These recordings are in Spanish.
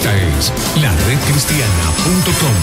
Esta es la redcristiana.com,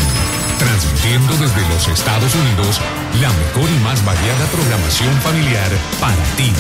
transmitiendo desde los Estados Unidos la mejor y más variada programación familiar para ti.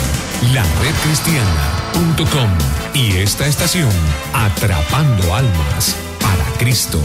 La redcristiana.com y esta estación, Atrapando Almas para Cristo.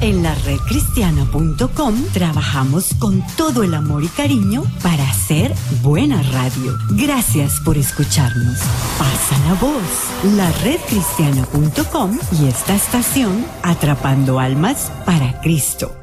En la redcristiana.com trabajamos con todo el amor y cariño para hacer buena radio. Gracias por escucharnos. Pasa la voz. La redcristiana.com y esta estación atrapando almas para Cristo.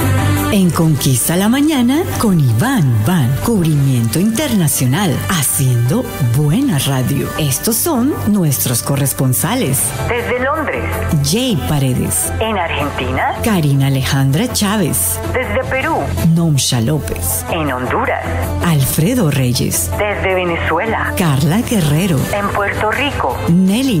En Conquista la Mañana con Iván Van, cubrimiento internacional, haciendo buena radio. Estos son nuestros corresponsales. Desde Londres. Jay Paredes. En Argentina. Karina Alejandra Chávez. Desde Perú. Nomsha López. En Honduras. Alfredo Reyes. Desde Venezuela. Carla Guerrero. En Puerto Rico. Nelly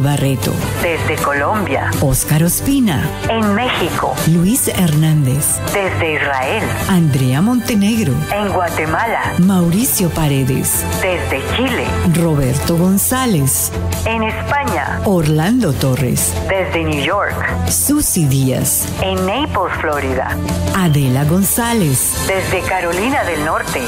Barreto. Desde Colombia. Oscar Ospina. En México. Luis Hernández. Desde Israel. Andrea Montenegro. En Guatemala. Mauricio Paredes. Desde Chile. Roberto González. En España. Orlando Torres. Desde New York. Susy Díaz. En Naples, Florida. Adela González. Desde Carolina del Norte.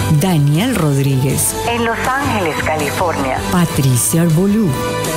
Daniel Rodríguez. En Los Ángeles, California. Patricia Arbolú.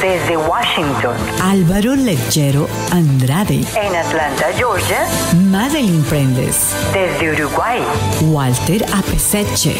Desde Washington. Álvaro Lechero Andrade. En Atlanta, Georgia. Madeline Prendes. Desde Uruguay. Walter Apeseche.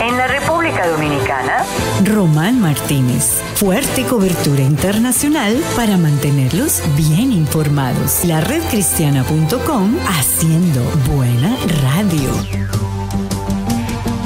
En la República Dominicana. Román Martínez. Fuerte cobertura internacional para mantenerlos bien informados. La redcristiana.com haciendo buena radio.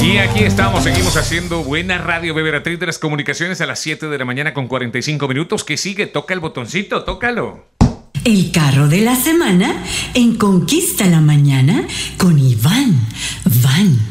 Y aquí estamos, seguimos haciendo buena radio Beberatriz de las comunicaciones a las 7 de la mañana con 45 minutos. ¿Qué sigue? Toca el botoncito, tócalo. El carro de la semana en Conquista la Mañana con Iván Van.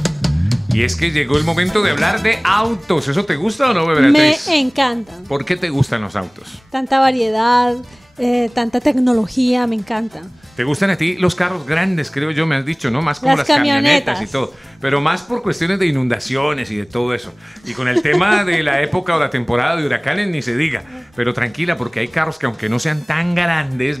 Y es que llegó el momento de hablar de autos. ¿Eso te gusta o no, Me Beberatriz? encantan. ¿Por qué te gustan los autos? Tanta variedad, eh, tanta tecnología, me encanta. ¿Te gustan a ti los carros grandes, creo yo, me has dicho, ¿no? Más como las, Las camionetas. camionetas. y todo. Pero más por cuestiones de inundaciones y de todo eso. Y con el tema de la época o la temporada de huracanes ni se diga. Pero tranquila, porque hay carros que aunque no sean tan grandes,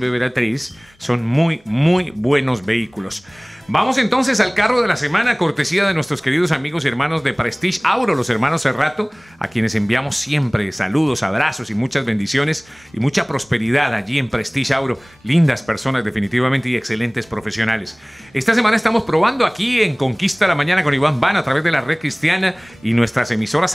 Beberatriz, son muy, muy buenos vehículos. Vamos entonces al carro de la semana, cortesía de nuestros queridos amigos y hermanos de Prestige Auro, los hermanos Cerrato, a quienes enviamos siempre saludos, abrazos y muchas bendiciones y mucha prosperidad allí en Prestige Auro. Lindas personas definitivamente y excelentes profesionales. Esta semana estamos probando aquí en Conquista la Mañana con Iván Van a través de la red cristiana y nuestras emisoras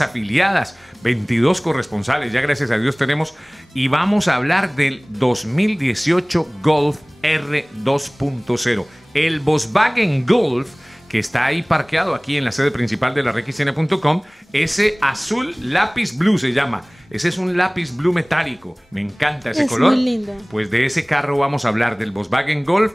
afiliadas, 22 corresponsales, ya gracias a Dios tenemos, y vamos a hablar del 2018 Golf R2.0 el Volkswagen Golf que está ahí parqueado aquí en la sede principal de la requiscena.com, ese azul lápiz blue se llama. Ese es un lápiz blue metálico. Me encanta ese Es color. muy lindo. Pues de ese carro vamos a hablar del Volkswagen Golf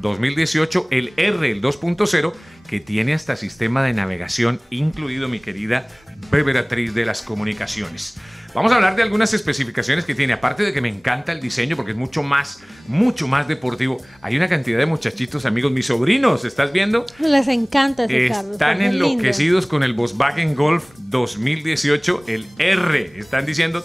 2018, el R, el 2.0, que tiene hasta sistema de navegación incluido, mi querida beberatriz de las comunicaciones. Vamos a hablar de algunas especificaciones que tiene, aparte de que me encanta el diseño porque es mucho más, mucho más deportivo. Hay una cantidad de muchachitos, amigos, mis sobrinos, ¿estás viendo? Les encanta ese carro. está Están lindo. enloquecidos con el Volkswagen Golf 2018, el R. Están diciendo,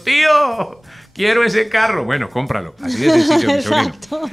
tío, quiero ese carro. Bueno, cómpralo. Así de sencillo, mi sobrino. Exacto.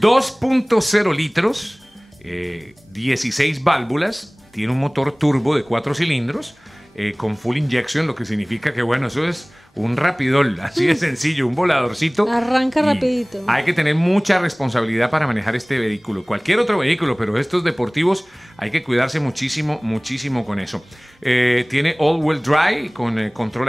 2.0 litros, eh, 16 válvulas, tiene un motor turbo de 4 cilindros eh, con full injection, lo que significa que, bueno, eso es un rapidol, así de sencillo, un voladorcito. Arranca rapidito. Hay que tener mucha responsabilidad para manejar este vehículo, cualquier otro vehículo, pero estos deportivos hay que cuidarse muchísimo, muchísimo con eso. Eh, tiene all-wheel drive con eh, control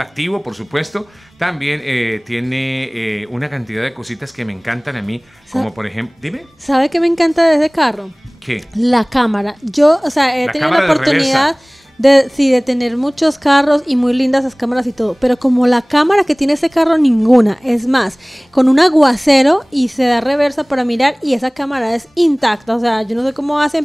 activo, por supuesto. También eh, tiene eh, una cantidad de cositas que me encantan a mí, como por ejemplo, dime, ¿Sabe qué me encanta de ese carro? ¿qué? La cámara. Yo, o sea, he La tenido la oportunidad de, sí, de tener muchos carros y muy lindas las cámaras y todo. Pero como la cámara que tiene ese carro, ninguna. Es más, con un aguacero y se da reversa para mirar y esa cámara es intacta. O sea, yo no sé cómo hacen,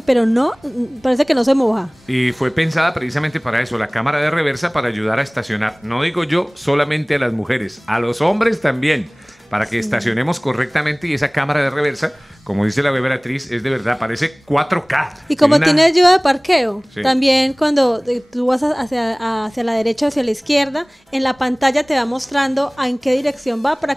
pero no, mm, parece que no se moja. Y fue pensada precisamente para eso, la cámara de reversa para ayudar a estacionar. No digo yo solamente a las mujeres, a los hombres también, para que estacionemos correctamente y esa cámara de reversa como dice la beberatriz, es de verdad, parece 4K. Y como una- tiene ayuda de parqueo, Sí. también cuando eh, tú vas hacia, hacia la derecha o hacia la izquierda, en la pantalla te va mostrando a en qué dirección va para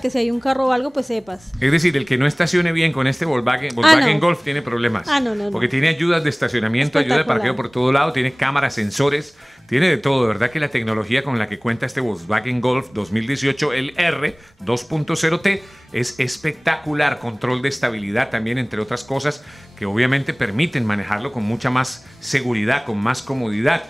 que si hay un carro o algo, pues sepas. Es decir, el que no estacione bien con este Volkswagen, Volkswagen no. Golf tiene problemas. Ah, no, no, no. Porque tiene ayudas de estacionamiento, ayuda de parqueo por todo lado, tiene cámaras, sensores, tiene de todo. De verdad que la tecnología con la que cuenta este Volkswagen Golf 2018, el R 2.0T, es espectacular. Control de estabilidad también, entre otras cosas, que obviamente permiten manejarlo con mucha más seguridad, con más comodidad.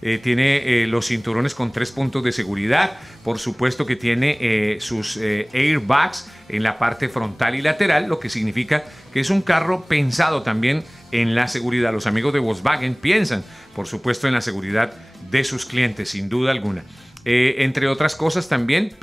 Eh, tiene eh, los cinturones con tres puntos de seguridad. Por supuesto que tiene eh, sus airbags en la parte frontal y lateral, lo que significa que es un carro pensado también en la seguridad. Los amigos de Volkswagen piensan, por supuesto, en la seguridad de sus clientes, sin duda alguna. Eh, entre otras cosas también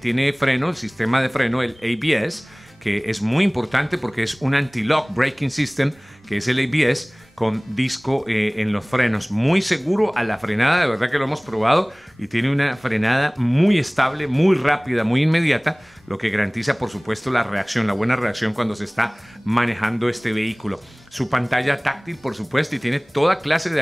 tiene freno, el sistema de freno, el ABS, que es muy importante porque es un anti-lock braking system, que es el ABS, con disco eh, en los frenos. Muy seguro a la frenada, de verdad que lo hemos probado y tiene una frenada muy estable, muy rápida, muy inmediata, lo que garantiza por supuesto la reacción, la buena reacción cuando se está manejando este vehículo. Su pantalla táctil por supuesto y tiene toda clase de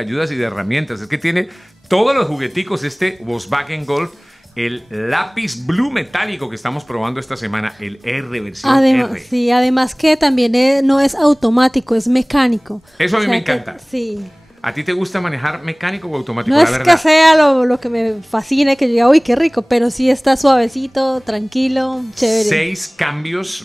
ayudas y de herramientas. Es que tiene todos los jugueticos este Volkswagen Golf. El lápiz blue metálico que estamos probando esta semana, el R versión Además, R. sí, además que también es- no es automático, es mecánico. Eso a mí me que- encanta. sí. ¿A ti te gusta manejar mecánico o automático? No La es verdad. que sea lo, lo que me fascine, que diga, uy, qué rico, pero sí está suavecito, tranquilo, chévere. Seis cambios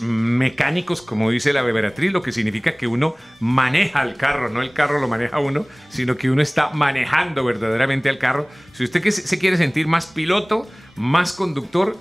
mecánicos, como dice la beberatriz, lo que significa que uno maneja el carro, no el carro lo maneja uno, sino que uno está manejando verdaderamente al carro. Si usted se quiere sentir más piloto, más conductor,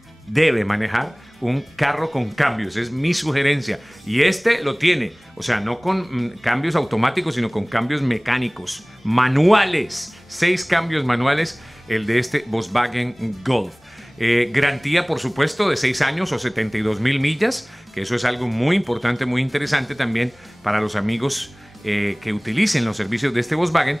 debe manejar un carro con cambios, es mi sugerencia. Y este lo tiene, o sea, no con mm, cambios automáticos, sino con cambios mecánicos, manuales. Seis cambios manuales, el de este Volkswagen Golf. Eh, garantía, por supuesto, de 6 años o 72 mil millas, que eso es algo muy importante, muy interesante también para los amigos eh, que utilicen los servicios de este Volkswagen.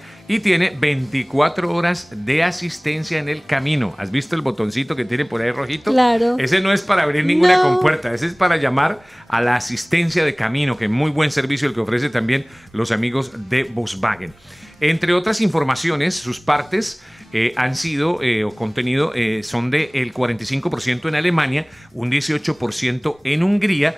Y tiene 24 horas de asistencia en el camino. ¿Has visto el botoncito que tiene por ahí rojito? Claro. Ese no es para abrir ninguna No. compuerta, ese es para llamar a la asistencia de camino, que muy buen servicio el que ofrece también los amigos de Volkswagen. Entre otras informaciones, sus partes eh, han sido eh, o contenido eh, son del el 45% en Alemania, un 18% en Hungría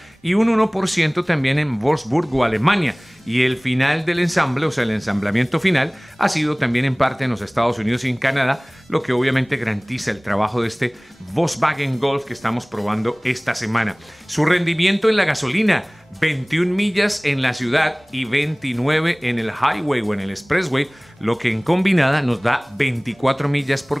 y un 1% también en Wolfsburgo, Alemania. Y el final del ensamble, o sea, el ensamblamiento final, ha sido también en parte en los Estados Unidos y en Canadá, lo que obviamente garantiza el trabajo de este Volkswagen Golf que estamos probando esta semana. Su rendimiento en la gasolina, 21 millas en la ciudad y 29 en el highway o en el expressway, lo que en combinada nos da 24 millas por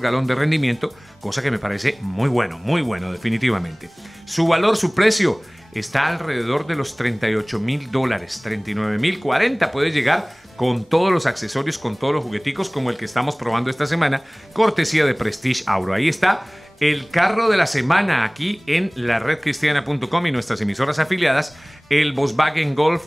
galón de rendimiento, cosa que me parece muy bueno, muy bueno definitivamente. Su valor, su precio, está alrededor de los 38 mil dólares, 39 mil 40 puede llegar con todos los accesorios, con todos los jugueticos como el que estamos probando esta semana, cortesía de Prestige Auro. Ahí está el carro de la semana aquí en la redcristiana.com y nuestras emisoras afiliadas, el Volkswagen Golf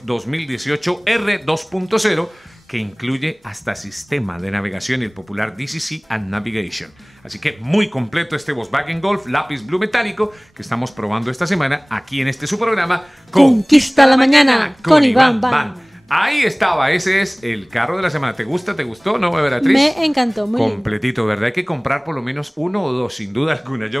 2018 R2.0 que incluye hasta sistema de navegación y el popular DCC and Navigation. Así que muy completo este Volkswagen Golf lápiz blue metálico que estamos probando esta semana aquí en este su programa Conquista la mañana con Iván Van. Ahí estaba, ese es el carro de la semana. ¿Te gusta? ¿Te gustó? ¿No, Beatriz? Me encantó, muy. Completito, ¿verdad? Hay que comprar por lo menos uno o dos, sin duda alguna. Yo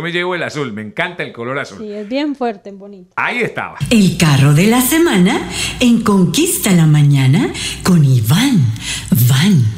me llevo el azul, me encanta el color azul. Sí, es bien fuerte, bonito. Ahí estaba. El carro de la semana en Conquista la Mañana con Iván Van.